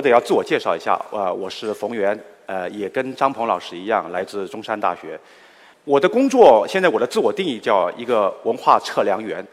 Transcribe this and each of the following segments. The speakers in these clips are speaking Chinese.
我得要自我介绍一下，呃，我是冯源，呃，也跟张鹏老师一样，来自中山大学。我的工作现在我的自我定义叫一个文化测量员。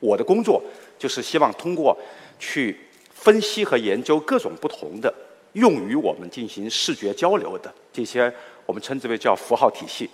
我的工作就是希望通过去分析和研究各种不同的用于我们进行视觉交流的这些我们称之为叫符号体系，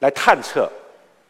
来探测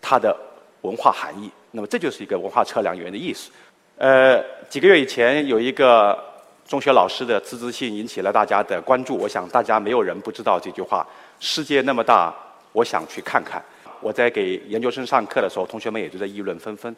它的文化含义。那么这就是一个文化测量员的意思。呃，几个月以前有一个中学老师的辞职信引起了大家的关注。我想大家没有人不知道这句话：“世界那么大，我想去看看。”我在给研究生上课的时候，同学们也都在议论纷纷。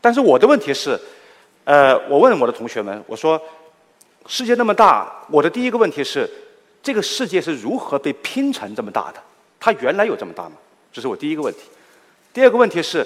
但是我的问题是，呃，我问我的同学们，我说：“世界那么大，我的第一个问题是，这个世界是如何被拼成这么大的？它原来有这么大吗？”这是我第一个问题。第二个问题是，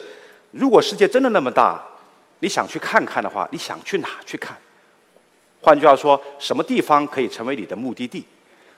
如果世界真的那么大，你想去看看的话，你想去哪去看？换句话说，什么地方可以成为你的目的地？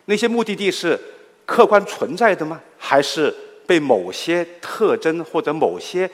那些目的地是客观存在的吗？还是被某些特征或者某些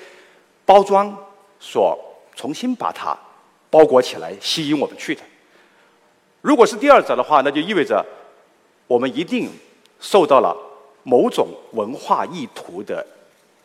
包装所重新把它包裹起来，吸引我们去的？如果是第二者的话，那就意味着我们一定受到了某种文化意图的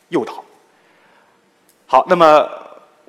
诱导。好，那么。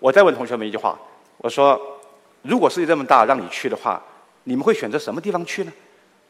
我再问同学们一句话：我说，如果世界这么大，让你去的话，你们会选择什么地方去呢？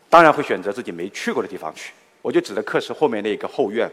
当然会选择自己没去过的地方去。我就指着课室后面那个后院，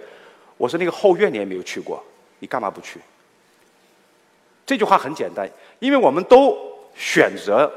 我说那个后院你也没有去过，你干嘛不去？这句话很简单，因为我们都选择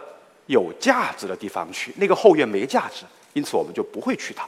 有价值的地方去，那个后院没价值，因此我们就不会去它。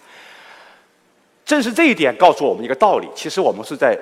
正是这一点告诉我们一个道理：其实我们是在。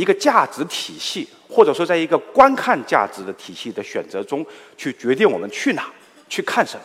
一个价值体系，或者说在一个观看价值的体系的选择中，去决定我们去哪去看什么。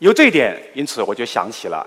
由这一点，因此我就想起了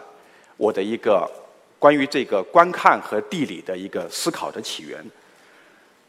我的一个关于这个观看和地理的一个思考的起源，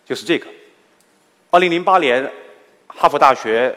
就是这个。二零零八年，哈佛大学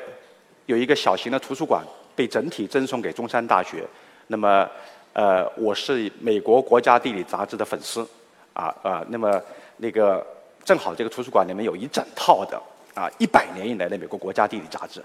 有一个小型的图书馆被整体赠送给中山大学。那么，呃，我是美国国家地理杂志的粉丝，啊啊，那么。那个正好这个图书馆里面有一整套的啊一百年以来的美国国家地理杂志。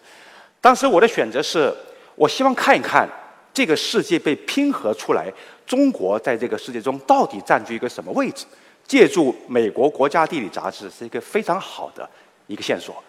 当时我的选择是，我希望看一看这个世界被拼合出来，中国在这个世界中到底占据一个什么位置。借助美国国家地理杂志是一个非常好的一个线索。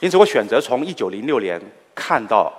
因此我选择从一九零六年看到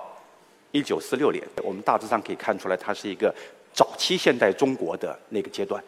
一九四六年，我们大致上可以看出来，它是一个早期现代中国的那个阶段。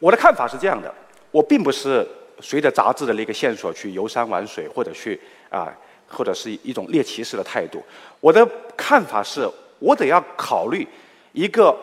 我的看法是这样的。我并不是随着杂志的那个线索去游山玩水，或者去啊，或者是一种猎奇式的态度。我的看法是，我得要考虑一个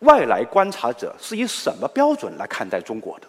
外来观察者是以什么标准来看待中国的，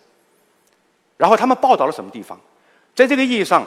然后他们报道了什么地方。在这个意义上，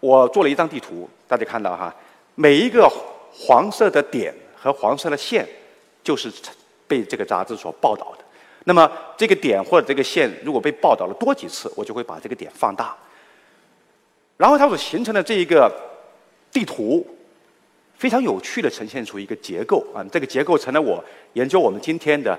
我做了一张地图，大家看到哈，每一个黄色的点和黄色的线，就是被这个杂志所报道的。那么这个点或者这个线如果被报道了多几次，我就会把这个点放大。然后它所形成的这一个地图，非常有趣的呈现出一个结构啊，这个结构成了我研究我们今天的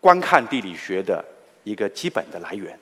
观看地理学的一个基本的来源。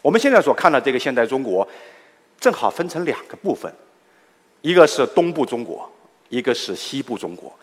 我们现在所看到这个现代中国，正好分成两个部分，一个是东部中国，一个是西部中国，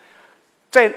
在。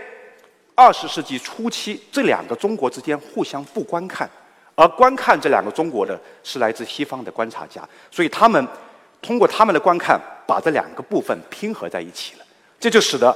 二十世纪初期，这两个中国之间互相不观看，而观看这两个中国的是来自西方的观察家，所以他们通过他们的观看，把这两个部分拼合在一起了。这就使得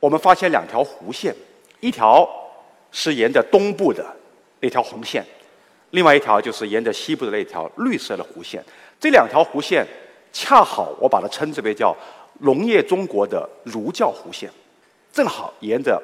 我们发现两条弧线，一条是沿着东部的那条红线，另外一条就是沿着西部的那条绿色的弧线。这两条弧线恰好我把它称之为叫农业中国的儒教弧线，正好沿着。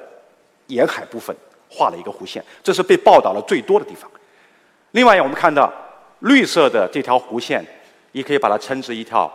沿海部分画了一个弧线，这是被报道的最多的地方。另外，我们看到绿色的这条弧线，也可以把它称之一条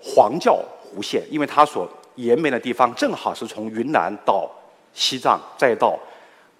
黄教弧线，因为它所延绵的地方正好是从云南到西藏，再到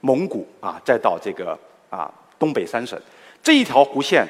蒙古啊，再到这个啊东北三省。这一条弧线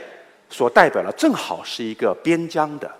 所代表的正好是一个边疆的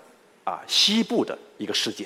啊西部的一个世界。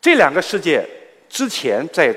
这两个世界之前在。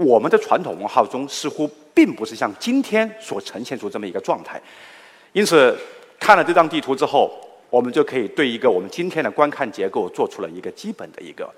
我们的传统文化中似乎并不是像今天所呈现出这么一个状态，因此看了这张地图之后，我们就可以对一个我们今天的观看结构做出了一个基本的一个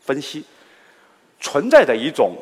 分析。存在的一种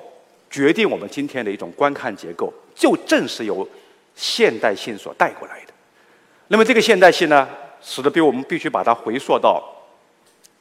决定我们今天的一种观看结构，就正是由现代性所带过来的。那么这个现代性呢，使得比我们必须把它回溯到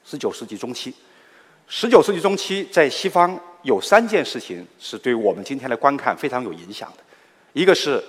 十九世纪中期。十九世纪中期，在西方有三件事情是对我们今天的观看非常有影响的。一个是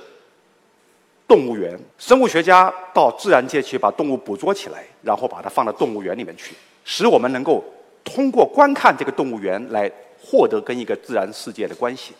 动物园，生物学家到自然界去把动物捕捉起来，然后把它放到动物园里面去，使我们能够通过观看这个动物园来获得跟一个自然世界的关系。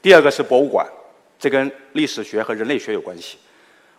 第二个是博物馆，这跟历史学和人类学有关系。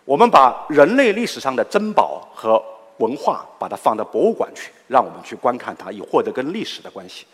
我们把人类历史上的珍宝和文化，把它放到博物馆去，让我们去观看它，以获得跟历史的关系。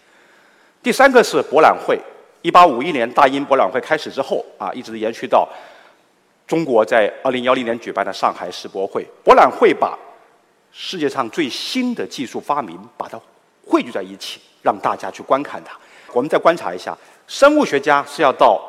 第三个是博览会。一八五一年大英博览会开始之后，啊，一直延续到中国在二零幺零年举办的上海世博会。博览会把世界上最新的技术发明，把它汇聚在一起，让大家去观看它。我们再观察一下，生物学家是要到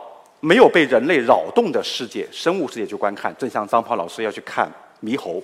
没有被人类扰动的世界——生物世界去观看，正像张涛老师要去看猕猴。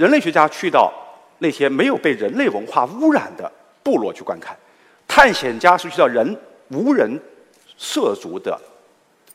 人类学家去到那些没有被人类文化污染的部落去观看，探险家是去到人无人涉足的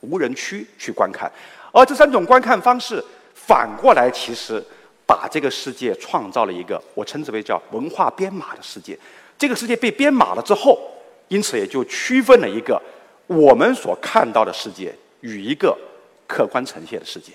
无人区去观看，而这三种观看方式反过来，其实把这个世界创造了一个我称之为叫文化编码的世界。这个世界被编码了之后，因此也就区分了一个我们所看到的世界与一个客观呈现的世界。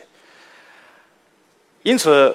因此。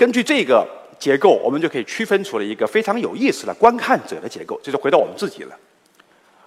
根据这个结构，我们就可以区分出了一个非常有意思的观看者的结构。这就回到我们自己了。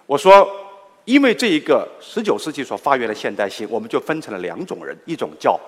我说，因为这一个十九世纪所发源的现代性，我们就分成了两种人：一种叫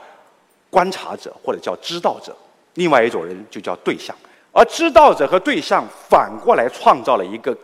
观察者，或者叫知道者；另外一种人就叫对象。而知道者和对象反过来创造了一个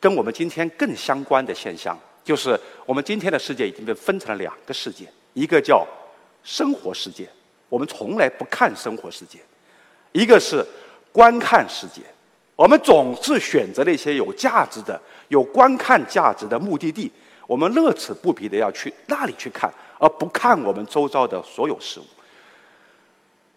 跟我们今天更相关的现象，就是我们今天的世界已经被分成了两个世界：一个叫生活世界，我们从来不看生活世界。一个是观看世界，我们总是选择那些有价值的、有观看价值的目的地，我们乐此不疲的要去那里去看，而不看我们周遭的所有事物。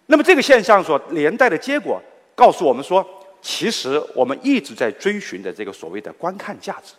那么这个现象所连带的结果，告诉我们说，其实我们一直在追寻的这个所谓的观看价值。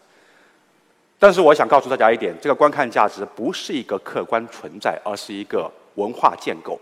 但是我想告诉大家一点，这个观看价值不是一个客观存在，而是一个文化建构。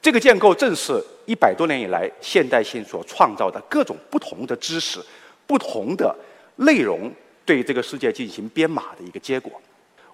这个建构正是一百多年以来现代性所创造的各种不同的知识、不同的内容对这个世界进行编码的一个结果。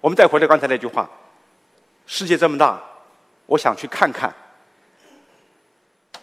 我们再回到刚才那句话：世界这么大，我想去看看。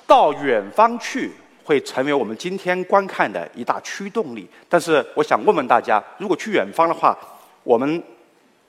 到远方去会成为我们今天观看的一大驱动力。但是，我想问问大家：如果去远方的话，我们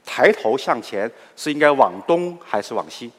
抬头向前是应该往东还是往西？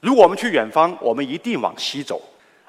如果我们去远方，我们一定往西走，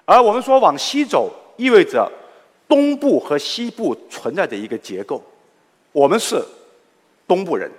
而我们说往西走，意味着东部和西部存在着一个结构。我们是东部人，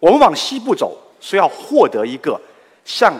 我们往西部走是要获得一个向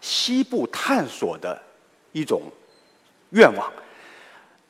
西部探索的一种愿望。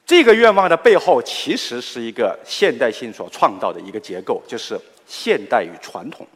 这个愿望的背后，其实是一个现代性所创造的一个结构，就是现代与传统。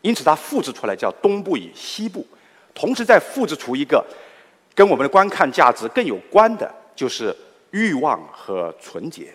因此，它复制出来叫东部与西部。同时，再复制出一个跟我们的观看价值更有关的，就是欲望和纯洁。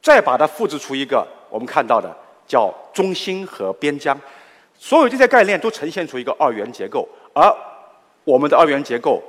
再把它复制出一个我们看到的叫中心和边疆。所有这些概念都呈现出一个二元结构，而我们的二元结构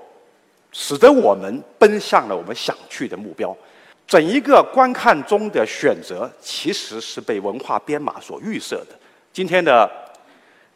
使得我们奔向了我们想去的目标。整一个观看中的选择，其实是被文化编码所预设的。今天的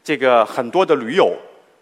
这个很多的驴友。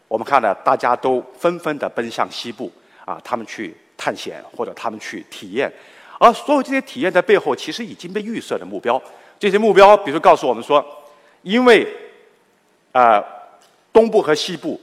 我们看呢，大家都纷纷的奔向西部啊，他们去探险或者他们去体验，而所有这些体验的背后，其实已经被预设的目标。这些目标，比如告诉我们说，因为啊，东部和西部，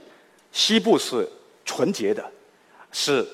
西部是纯洁的，是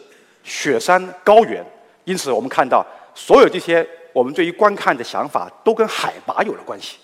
雪山高原，因此我们看到所有这些我们对于观看的想法，都跟海拔有了关系。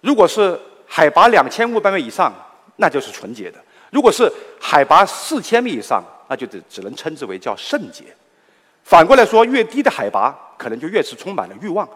如果是海拔两千五百米以上。那就是纯洁的。如果是海拔四千米以上，那就只只能称之为叫圣洁。反过来说，越低的海拔，可能就越是充满了欲望。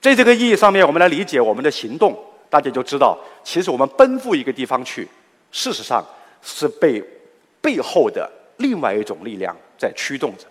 在这个意义上面，我们来理解我们的行动，大家就知道，其实我们奔赴一个地方去，事实上是被背后的另外一种力量在驱动着。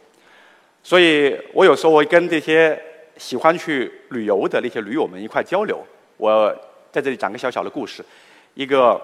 所以我有时候会跟这些喜欢去旅游的那些驴友们一块交流。我在这里讲个小小的故事，一个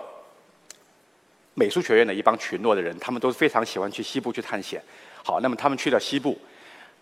美术学院的一帮群落的人，他们都是非常喜欢去西部去探险。好，那么他们去了西部，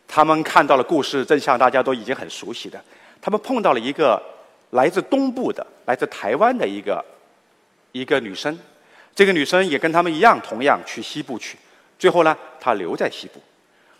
他们看到了故事正像大家都已经很熟悉的，他们碰到了一个来自东部的、来自台湾的一个一个女生。这个女生也跟他们一样，同样去西部去。最后呢，她留在西部，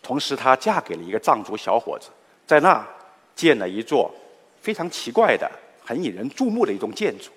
同时她嫁给了一个藏族小伙子，在那建了一座非常奇怪的、很引人注目的一种建筑。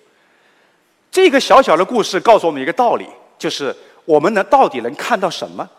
这个小小的故事告诉我们一个道理，就是我们能到底能看到什么？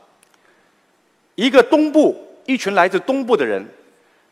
一个东部，一群来自东部的人，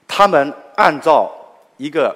他们按照一个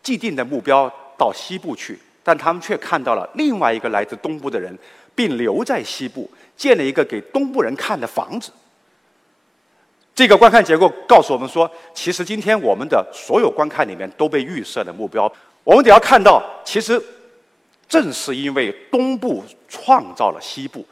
既定的目标到西部去。但他们却看到了另外一个来自东部的人，并留在西部建了一个给东部人看的房子。这个观看结构告诉我们说，其实今天我们的所有观看里面都被预设的目标，我们得要看到，其实正是因为东部创造了西部。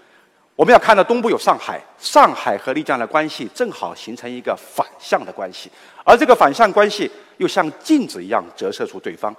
我们要看到东部有上海，上海和丽江的关系正好形成一个反向的关系，而这个反向关系又像镜子一样折射出对方。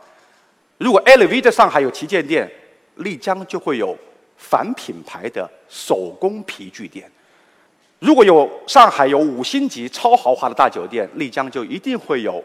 如果 LV 在上海有旗舰店，丽江就会有反品牌的手工皮具店；如果有上海有五星级超豪华的大酒店，丽江就一定会有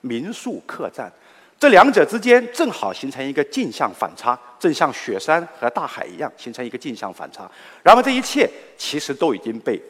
民宿客栈。这两者之间正好形成一个镜像反差，正像雪山和大海一样形成一个镜像反差。然后这一切其实都已经被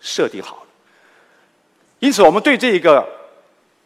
设定好了。因此，我们对这一个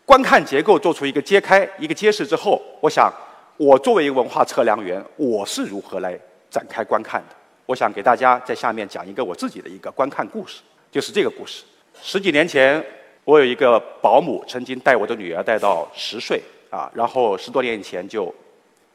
观看结构做出一个揭开、一个揭示之后，我想。我作为一个文化测量员，我是如何来展开观看的？我想给大家在下面讲一个我自己的一个观看故事，就是这个故事。十几年前，我有一个保姆，曾经带我的女儿带到十岁啊，然后十多年以前就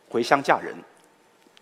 回乡嫁人。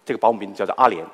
这个保姆名字叫做阿莲。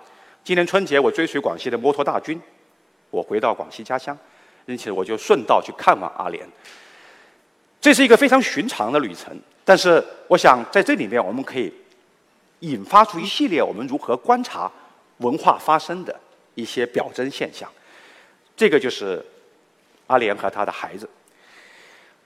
今年春节，我追随广西的摩托大军，我回到广西家乡，因此我就顺道去看望阿莲。这是一个非常寻常的旅程。但是，我想在这里面，我们可以引发出一系列我们如何观察文化发生的一些表征现象。这个就是阿莲和他的孩子。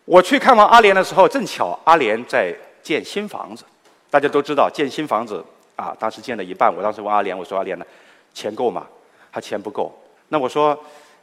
我去看望阿莲的时候，正巧阿莲在建新房子。大家都知道，建新房子啊，当时建了一半。我当时问阿莲：“我说阿莲呢，钱够吗？”他钱不够。那我说：“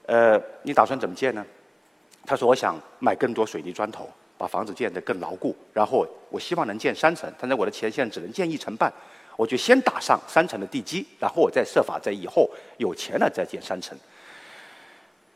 呃，你打算怎么建呢？”他说：“我想买更多水泥砖头。”把房子建得更牢固，然后我希望能建三层，但是我的钱现在只能建一层半，我就先打上三层的地基，然后我再设法在以后有钱了再建三层。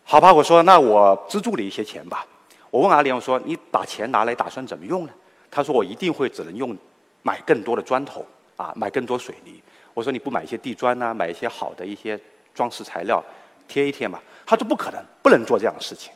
好吧，我说那我资助你一些钱吧。我问阿莲我说你把钱拿来打算怎么用呢？他说我一定会只能用买更多的砖头啊，买更多水泥。我说你不买一些地砖呐，买一些好的一些装饰材料贴一贴嘛？他说不可能，不能做这样的事情。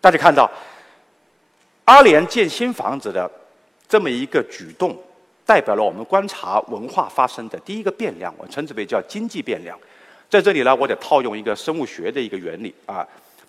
大家看到。阿联建新房子的这么一个举动，代表了我们观察文化发生的第一个变量，我称之为叫经济变量。在这里呢，我得套用一个生物学的一个原理啊，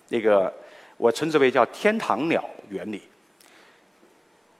那个我称之为叫天堂鸟原理。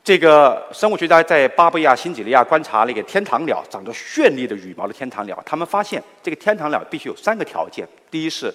这个生物学家在巴布亚新几内亚观察那个天堂鸟，长着绚丽的羽毛的天堂鸟，他们发现这个天堂鸟必须有三个条件：第一是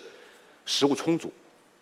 食物充足，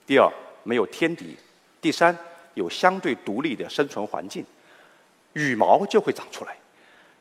第二没有天敌，第三。有相对独立的生存环境，羽毛就会长出来。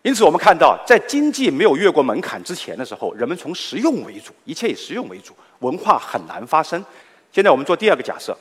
因此，我们看到，在经济没有越过门槛之前的时候，人们从实用为主，一切以实用为主，文化很难发生。现在我们做第二个假设：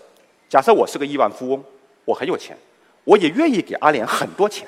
假设我是个亿万富翁，我很有钱，我也愿意给阿联很多钱。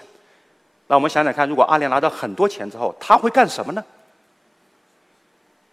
那我们想想看，如果阿联拿到很多钱之后，他会干什么呢？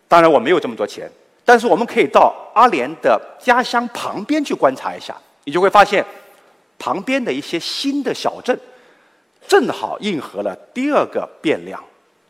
当然，我没有这么多钱，但是我们可以到阿联的家乡旁边去观察一下，你就会发现。旁边的一些新的小镇，正好应和了第二个变量。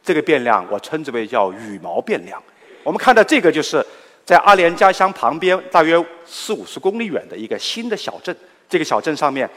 这个变量我称之为叫羽毛变量。我们看到这个就是在阿联家乡旁边大约四五十公里远的一个新的小镇。这个小镇上面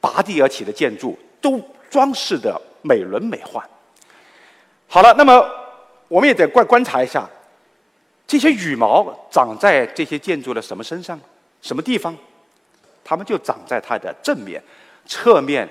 拔地而起的建筑都装饰的美轮美奂。好了，那么我们也得观观察一下，这些羽毛长在这些建筑的什么身上，什么地方？它们就长在它的正面，侧面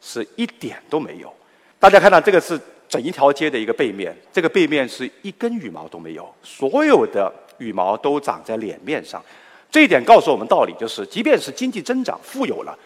是一点都没有。大家看到这个是整一条街的一个背面，这个背面是一根羽毛都没有，所有的羽毛都长在脸面上。这一点告诉我们道理，就是即便是经济增长、富有了，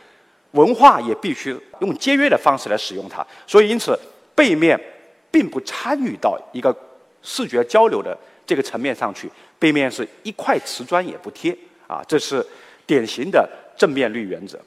文化也必须用节约的方式来使用它。所以，因此背面并不参与到一个视觉交流的这个层面上去，背面是一块瓷砖也不贴啊，这是典型的正面率原则。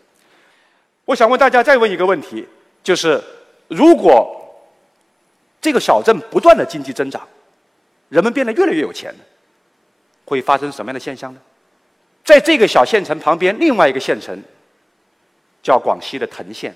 我想问大家再问一个问题，就是如果这个小镇不断的经济增长，人们变得越来越有钱，会发生什么样的现象呢？在这个小县城旁边，另外一个县城叫广西的藤县，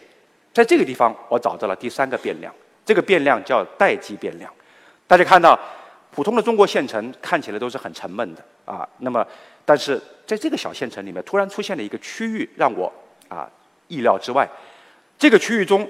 在这个地方我找到了第三个变量，这个变量叫代际变量。大家看到，普通的中国县城看起来都是很沉闷的啊，那么但是在这个小县城里面，突然出现了一个区域，让我啊意料之外。这个区域中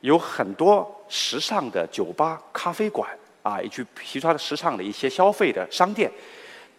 有很多时尚的酒吧、咖啡馆啊，以及其他的时尚的一些消费的商店。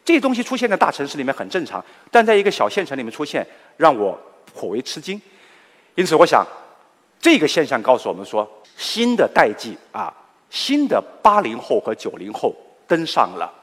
这东西出现在大城市里面很正常，但在一个小县城里面出现，让我颇为吃惊。因此，我想这个现象告诉我们说，新的代际啊，新的八零后和九零后登上了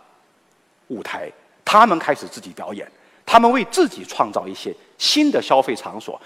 舞台，他们开始自己表演，他们为自己创造一些新的消费场所。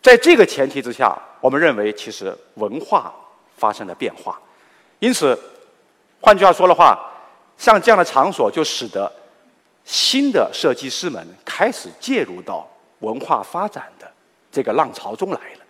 在这个前提之下，我们认为其实文化发生了变化。因此，换句话说的话。像这样的场所，就使得新的设计师们开始介入到文化发展的这个浪潮中来了。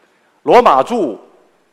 罗马柱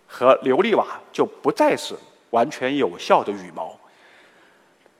和琉璃瓦就不再是完全有效的羽毛。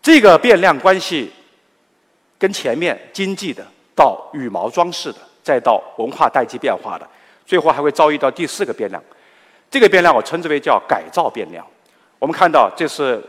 这个变量关系跟前面经济的到羽毛装饰的，再到文化代际变化的，最后还会遭遇到第四个变量。这个变量我称之为叫改造变量。我们看到这是。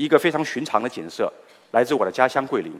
一个非常寻常的景色，来自我的家乡桂林。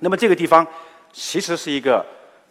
那么这个地方其实是一个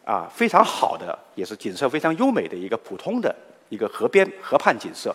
啊非常好的，也是景色非常优美的一个普通的一个河边河畔景色。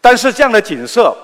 但是这样的景色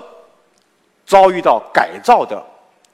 遭遇到改造的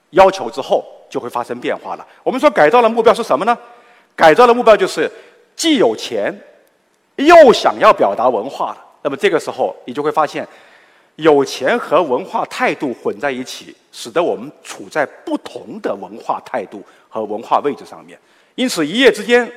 要求之后，就会发生变化了。我们说改造的目标是什么呢？改造的目标就是既有钱又想要表达文化。那么这个时候，你就会发现。有钱和文化态度混在一起，使得我们处在不同的文化态度和文化位置上面。因此，一夜之间，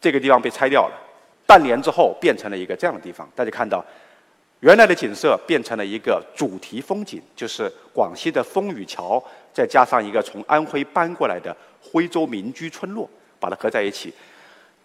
这个地方被拆掉了。半年之后，变成了一个这样的地方。大家看到，原来的景色变成了一个主题风景，就是广西的风雨桥，再加上一个从安徽搬过来的徽州民居村落，把它合在一起，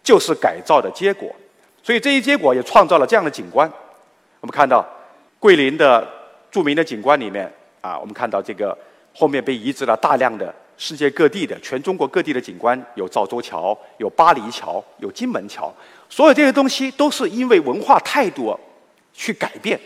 就是改造的结果。所以，这一结果也创造了这样的景观。我们看到，桂林的。著名的景观里面啊，我们看到这个后面被移植了大量的世界各地的、全中国各地的景观，有赵州桥、有巴黎桥、有金门桥，所有这些东西都是因为文化态度去改变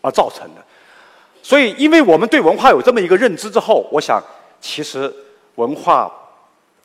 而造成的。所以，因为我们对文化有这么一个认知之后，我想，其实文化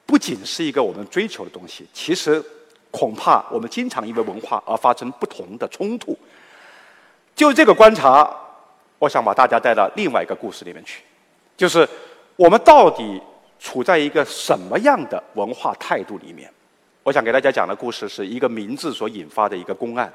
不仅是一个我们追求的东西，其实恐怕我们经常因为文化而发生不同的冲突。就这个观察。我想把大家带到另外一个故事里面去，就是我们到底处在一个什么样的文化态度里面？我想给大家讲的故事是一个名字所引发的一个公案。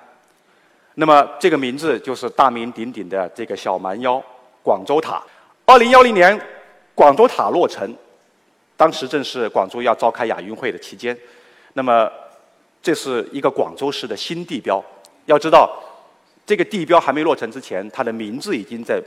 那么这个名字就是大名鼎鼎的这个小蛮腰广州塔。二零幺零年，广州塔落成，当时正是广州要召开亚运会的期间。那么这是一个广州市的新地标。要知道。这个地标还没落成之前，它的名字已经在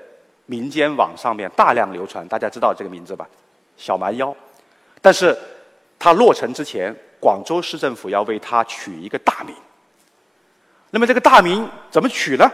民间网上面大量流传。大家知道这个名字吧？小蛮腰。但是它落成之前，广州市政府要为它取一个大名。那么这个大名怎么取呢？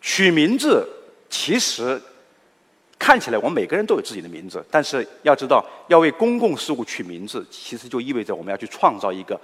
取名字其实看起来我们每个人都有自己的名字，但是要知道，要为公共事务取名字，其实就意味着我们要去创造一个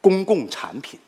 公共产品。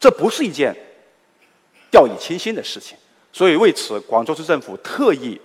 这不是一件。掉以轻心的事情，所以为此，广州市政府特意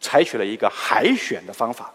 采取了一个海选的方法。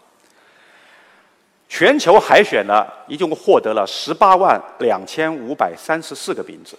全球海选呢，一共获得了十八万两千五百三十四个名字。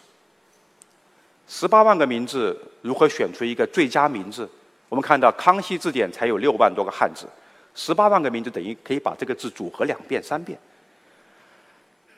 十八万个名字如何选出一个最佳名字？我们看到《康熙字典》才有六万多个汉字，十八万个名字等于可以把这个字组合两遍、三遍。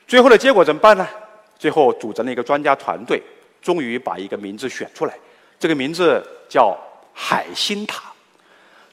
最后的结果怎么办呢？最后组成了一个专家团队。终于把一个名字选出来，这个名字叫海心塔。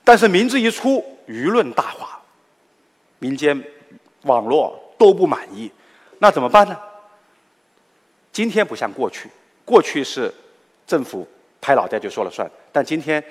但是名字一出，舆论大哗，民间网络都不满意，那怎么办呢？今天不像过去，过去是政府拍脑袋就说了算，但今天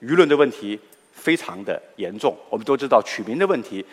舆论的问题非常的严重。我们都知道取名的问题，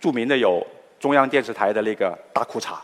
著名的有中央电视台的那个大裤衩，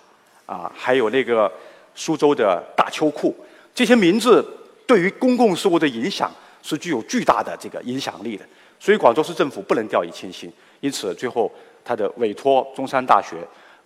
啊，还有那个苏州的大秋裤，这些名字对于公共事务的影响是具有巨大的这个影响力的。所以广州市政府不能掉以轻心，因此最后他的委托中山大学，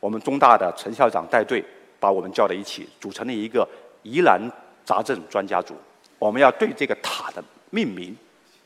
我们中大的陈校长带队。把我们叫在一起，组成了一个疑难杂症专家组。我们要对这个塔的命名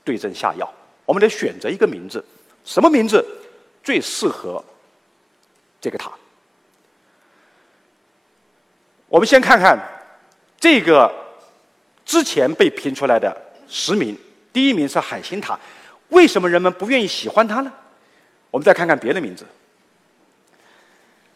对症下药。我们得选择一个名字，什么名字最适合这个塔？我们先看看这个之前被评出来的十名，第一名是海心塔。为什么人们不愿意喜欢它呢？我们再看看别的名字。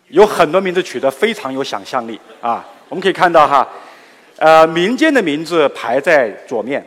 有很多名字取得非常有想象力啊！我们可以看到哈，呃，民间的名字排在左面，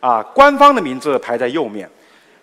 啊，官方的名字排在右面。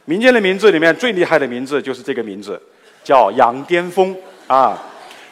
民间的名字里面最厉害的名字就是这个名字，叫杨巅峰啊，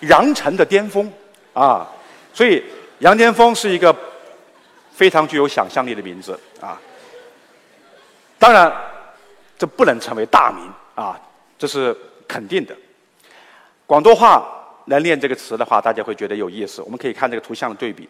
羊城的巅峰啊，所以杨巅峰是一个非常具有想象力的名字啊。当然，这不能成为大名啊，这是肯定的。广东话。来念这个词的话，大家会觉得有意思。我们可以看这个图像的对比，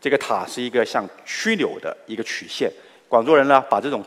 这个塔是一个像曲柳的一个曲线。广州人呢，把这种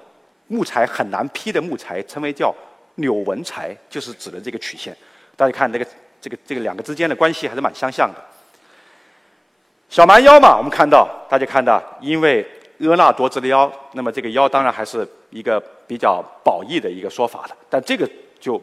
木材很难劈的木材称为叫柳纹材，就是指的这个曲线。大家看这个这个这个两个之间的关系还是蛮相像的。小蛮腰嘛，我们看到大家看到，因为婀娜多姿的腰，那么这个腰当然还是一个比较褒义的一个说法的，但这个就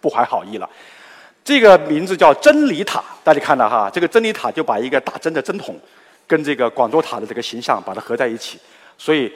不怀好意了。这个名字叫真理塔，大家看到哈，这个真理塔就把一个打针的针筒，跟这个广州塔的这个形象把它合在一起，所以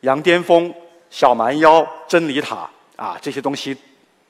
羊巅峰、小蛮腰、真理塔啊这些东西，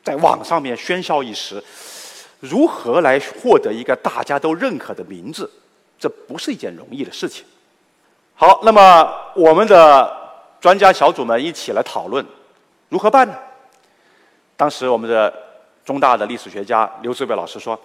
在网上面喧嚣一时。如何来获得一个大家都认可的名字，这不是一件容易的事情。好，那么我们的专家小组们一起来讨论如何办呢？当时我们的。中大的历史学家刘志伟老师说：“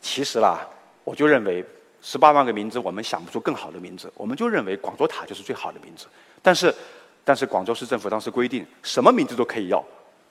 其实啦，我就认为十八万个名字，我们想不出更好的名字，我们就认为广州塔就是最好的名字。但是，但是广州市政府当时规定，什么名字都可以要，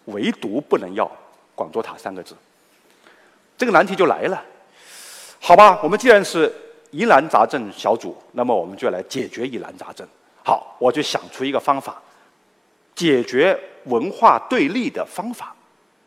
唯独不能要‘广州塔’三个字。这个难题就来了。好吧，我们既然是疑难杂症小组，那么我们就来解决疑难杂症。好，我就想出一个方法，解决文化对立的方法。”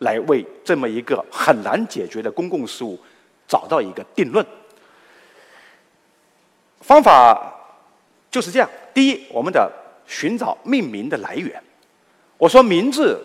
来为这么一个很难解决的公共事务找到一个定论方法，就是这样。第一，我们的寻找命名的来源。我说名字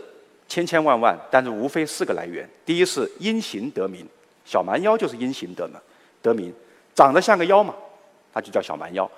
千千万万，但是无非四个来源。第一是因形得名，小蛮腰就是因形得名，得名，长得像个腰嘛，它就叫小蛮腰。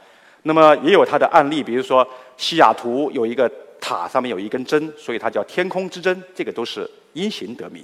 那么也有它的案例，比如说西雅图有一个塔上面有一根针，所以它叫天空之针，这个都是。因形得名，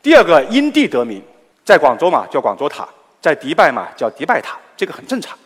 第二个因地得名，在广州嘛叫广州塔，在迪拜嘛叫迪拜塔，这个很正常。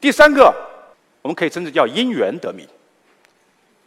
第三个，我们可以称之叫因缘得名，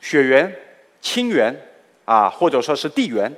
血缘、亲缘啊，或者说是地缘，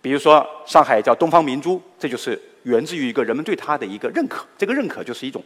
比如说上海叫东方明珠，这就是源自于一个人们对它的一个认可，这个认可就是一种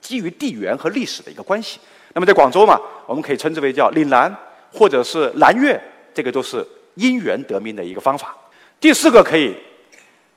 基于地缘和历史的一个关系。那么在广州嘛，我们可以称之为叫岭南，或者是南岳，这个都是。因缘得名的一个方法，第四个可以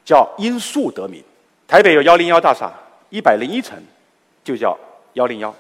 叫因素得名。台北有幺零幺大厦，一百零一层就叫幺零幺；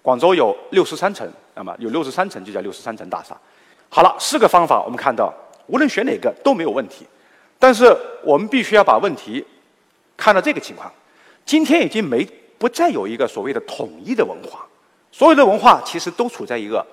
广州有六十三层，那么有六十三层就叫六十三层大厦。好了，四个方法我们看到，无论选哪个都没有问题。但是我们必须要把问题看到这个情况：今天已经没不再有一个所谓的统一的文化，所有的文化其实都处在一个。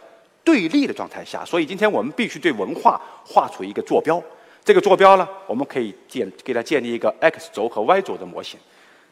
对立的状态下，所以今天我们必须对文化画出一个坐标。这个坐标呢，我们可以建给它建立一个 x 轴和 y 轴的模型。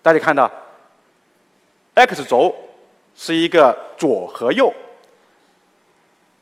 大家看到，x 轴是一个左和右，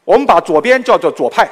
我们把左边叫做左派，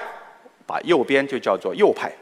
把右边就叫做右派。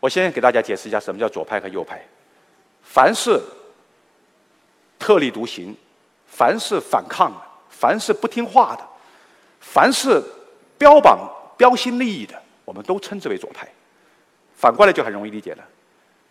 我先给大家解释一下什么叫左派和右派。凡是特立独行，凡是反抗的，凡是不听话的。凡是标榜标新立异的，我们都称之为左派。反过来就很容易理解了。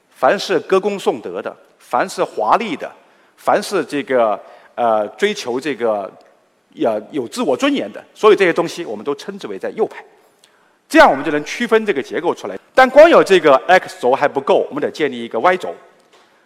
凡是歌功颂德的，凡是华丽的，凡是这个呃追求这个要有自我尊严的，所有这些东西我们都称之为在右派。这样我们就能区分这个结构出来。但光有这个 x 轴还不够，我们得建立一个 y 轴。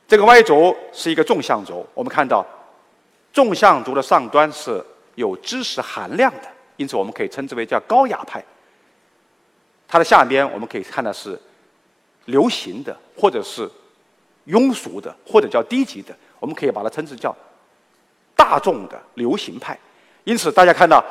这个 y 轴是一个纵向轴。我们看到，纵向轴的上端是有知识含量的，因此我们可以称之为叫高雅派。它的下边我们可以看到是流行的，或者是庸俗的，或者叫低级的。我们可以把它称之叫大众的流行派。因此，大家看到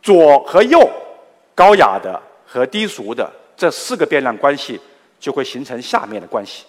左和右高雅的。和低俗的这四个变量关系就会形成下面的关系，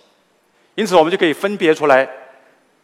因此我们就可以分别出来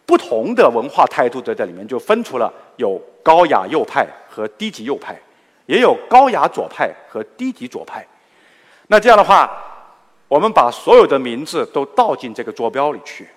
不同的文化态度在这里面就分出了有高雅右派和低级右派，也有高雅左派和低级左派。那这样的话，我们把所有的名字都倒进这个坐标里去，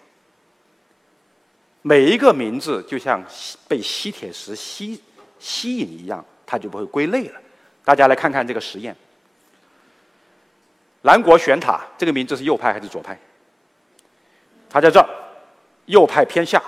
每一个名字就像被吸铁石吸吸引一样，它就不会归类了。大家来看看这个实验。南国玄塔这个名字是右派还是左派？它在这儿，右派偏下。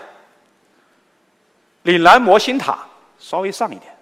岭南摩星塔稍微上一点。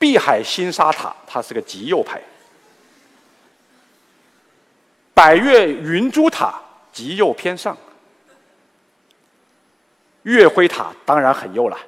碧海星沙塔它是个极右派。百越云珠塔极右偏上。月辉塔当然很右了。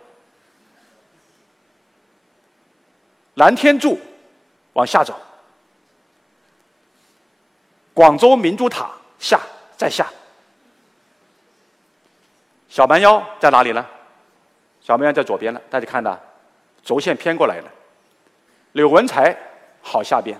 蓝天柱往下走。广州明珠塔下再下，小蛮腰在哪里呢？小蛮腰在左边了，大家看到，轴线偏过来了。柳文才好下边，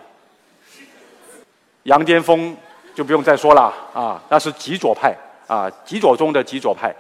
杨巅峰就不用再说了啊，那是极左派啊，极左中的极左派。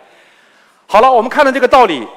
好了，我们看到这个道理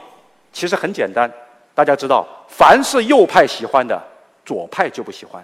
其实很简单，大家知道，凡是右派喜欢的，左派就不喜欢；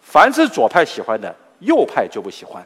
凡是左派喜欢的。右派就不喜欢，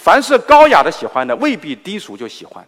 凡是高雅的喜欢的，未必低俗就喜欢。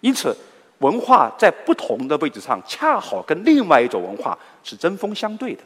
因此，文化在不同的位置上，恰好跟另外一种文化是针锋相对的。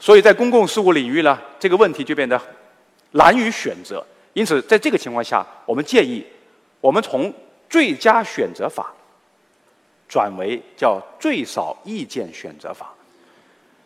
所以在公共事务领域呢，这个问题就变得难于选择。因此，在这个情况下，我们建议我们从最佳选择法转为叫最少意见选择法，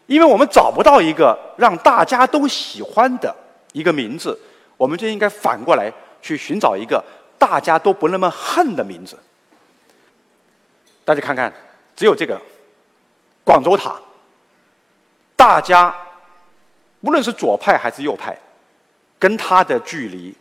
因为我们找不到一个让大家都喜欢的。一个名字，我们就应该反过来去寻找一个大家都不那么恨的名字。大家看看，只有这个广州塔，大家无论是左派还是右派，跟它的距离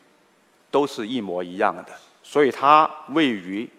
都是一模一样的，所以它位于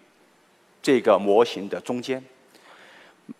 这个模型的中间。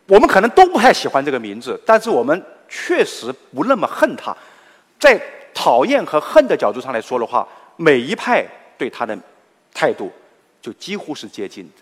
我们可能都不太喜欢这个名字，但是我们确实不那么恨它，在。讨厌和恨的角度上来说的话，每一派对他的态度就几乎是接近的。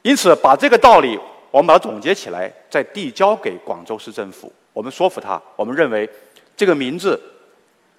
因此，把这个道理我们把它总结起来，再递交给广州市政府，我们说服他，我们认为这个名字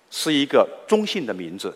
是一个中性的名字。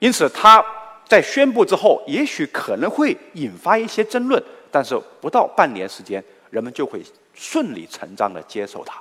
因此，他在宣布之后，也许可能会引发一些争论，但是不到半年时间，人们就会顺理成章的接受它。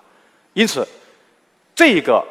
因此，这个。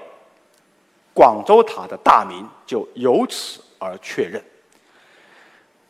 广州塔的大名就由此而确认。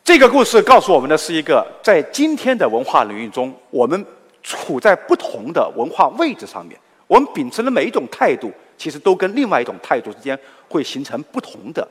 这个故事告诉我们的是一个，在今天的文化领域中，我们处在不同的文化位置上面，我们秉持的每一种态度，其实都跟另外一种态度之间会形成不同的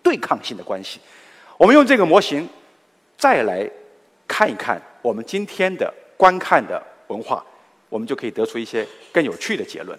对抗性的关系。我们用这个模型再来看一看我们今天的观看的文化，我们就可以得出一些更有趣的结论。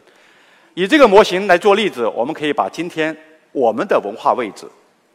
以这个模型来做例子，我们可以把今天我们的文化位置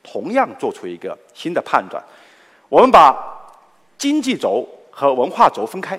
同样做出一个新的判断。我们把经济轴和文化轴分开，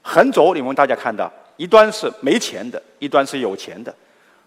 横轴你们大家看到，一端是没钱的，一端是有钱的；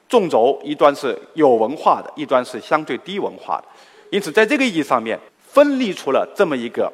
纵轴一端是有文化的，一端是相对低文化的。因此，在这个意义上面，分离出了这么一个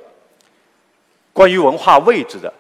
关于文化位置的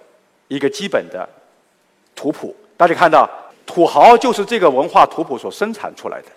一个基本的图谱。大家看到。土豪就是这个文化图谱所生产出来的。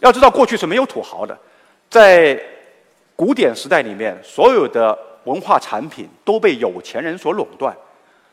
要知道，过去是没有土豪的，在古典时代里面，所有的文化产品都被有钱人所垄断，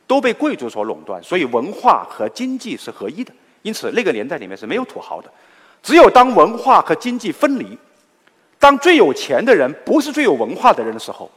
都被贵族所垄断，所以文化和经济是合一的。因此，那个年代里面是没有土豪的。只有当文化和经济分离，当最有钱的人不是最有文化的人的时候，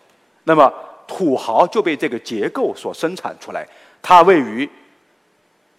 那么土豪就被这个结构所生产出来，它位于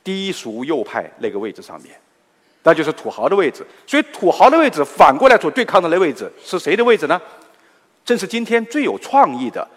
低俗右派那个位置上面，那就是土豪的位置。所以土豪的位置反过来所对抗的那位置是谁的位置呢？正是今天最有创意的、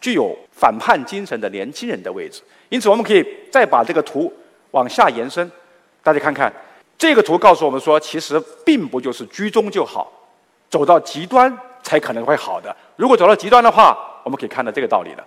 具有反叛精神的年轻人的位置。因此，我们可以再把这个图往下延伸，大家看看这个图告诉我们说，其实并不就是居中就好，走到极端才可能会好的。如果走到极端的话，我们可以看到这个道理了。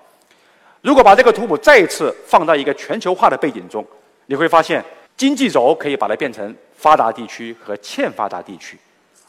如果把这个图谱再一次放到一个全球化的背景中，你会发现，经济轴可以把它变成发达地区和欠发达地区，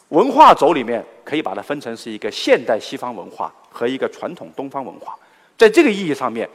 文化轴里面可以把它分成是一个现代西方文化和一个传统东方文化。在这个意义上面，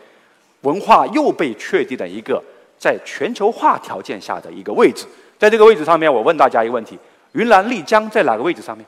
文化又被确定了一个在全球化条件下的一个位置。在这个位置上面，我问大家一个问题：云南丽江在哪个位置上面？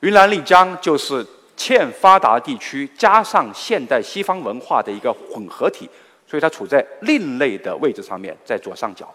云南丽江就是欠发达地区加上现代西方文化的一个混合体。所以它处在另类的位置上面，在左上角。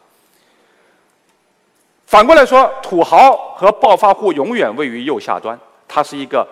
反过来说，土豪和暴发户永远位于右下端，它是一个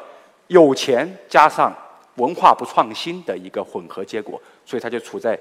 有钱加上文化不创新的一个混合结果，所以它就处在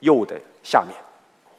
右的下面。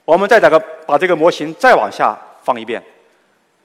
我们再打个把这个模型再往下放一遍，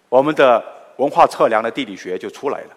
我们的文化测量的地理学就出来了。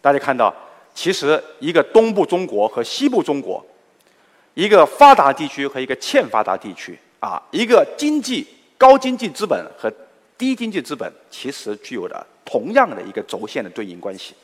大家看到，其实一个东部中国和西部中国。一个发达地区和一个欠发达地区啊，一个经济高经济资本和低经济资本，其实具有了同样的一个轴线的对应关系。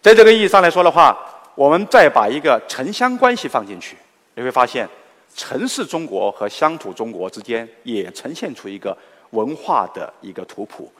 在这个意义上来说的话，我们再把一个城乡关系放进去，你会发现，城市中国和乡土中国之间也呈现出一个文化的一个图谱。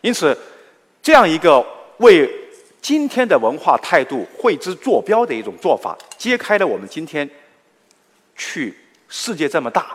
因此，这样一个为今天的文化态度绘制坐标的一种做法，揭开了我们今天。去世界这么大，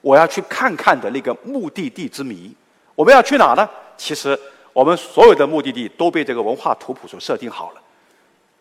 我要去看看的那个目的地之谜。我们要去哪呢？其实我们所有的目的地都被这个文化图谱所设定好了。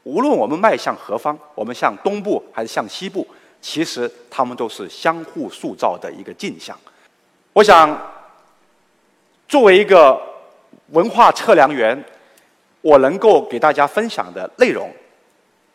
无论我们迈向何方，我们向东部还是向西部，其实他们都是相互塑造的一个镜像。我想，作为一个文化测量员，我能够给大家分享的内容，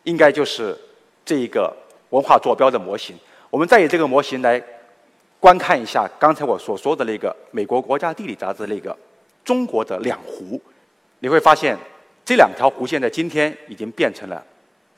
应该就是这一个文化坐标的模型。我们再以这个模型来观看一下刚才我所说的那个美国国家地理杂志那个中国的两湖，你会发现这两条弧线在今天已经变成了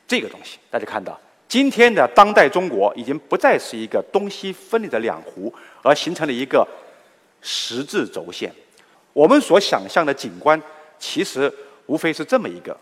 这个东西。大家看到，今天的当代中国已经不再是一个东西分离的两湖，而形成了一个十字轴线。我们所想象的景观，其实无非是这么一个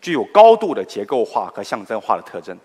具有高度的结构化和象征化的特征。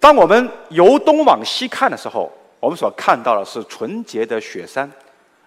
当我们由东往西看的时候，我们所看到的是纯洁的雪山。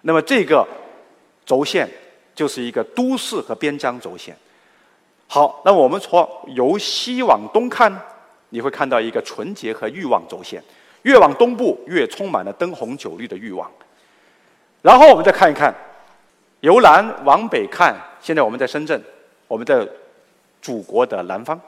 那么这个轴线就是一个都市和边疆轴线。好，那我们从由西往东看，你会看到一个纯洁和欲望轴线。越往东部，越充满了灯红酒绿的欲望。然后我们再看一看，由南往北看，现在我们在深圳，我们的祖国的南方。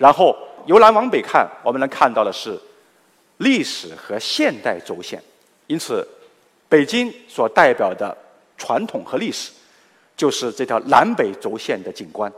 然后。由南往北看，我们能看到的是历史和现代轴线。因此，北京所代表的传统和历史，就是这条南北轴线的景观。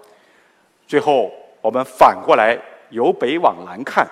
最后，我们反过来由北往南看，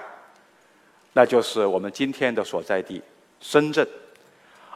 那就是我们今天的所在地深圳。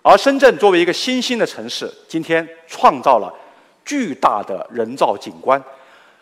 而深圳作为一个新兴的城市，今天创造了巨大的人造景观，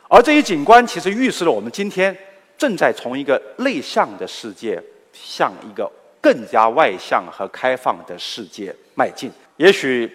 而这些景观其实预示了我们今天。正在从一个内向的世界向一个更加外向和开放的世界迈进。也许，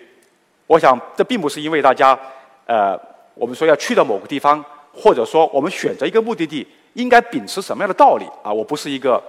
我想这并不是因为大家，呃，我们说要去到某个地方，或者说我们选择一个目的地应该秉持什么样的道理啊？我不是一个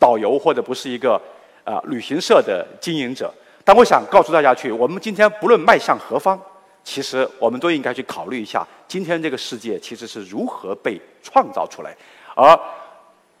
导游，或者不是一个啊旅行社的经营者，但我想告诉大家去，我们今天不论迈向何方。其实，我们都应该去考虑一下，今天这个世界其实是如何被创造出来，而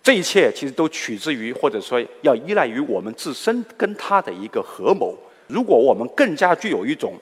这一切其实都取之于，或者说要依赖于我们自身跟它的一个合谋。如果我们更加具有一种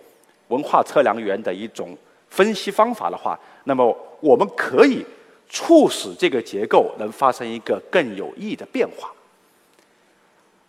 文化测量员的一种分析方法的话，那么我们可以促使这个结构能发生一个更有益的变化。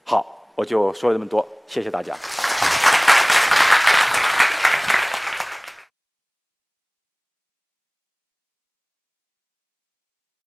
好，我就说这么多，谢谢大家。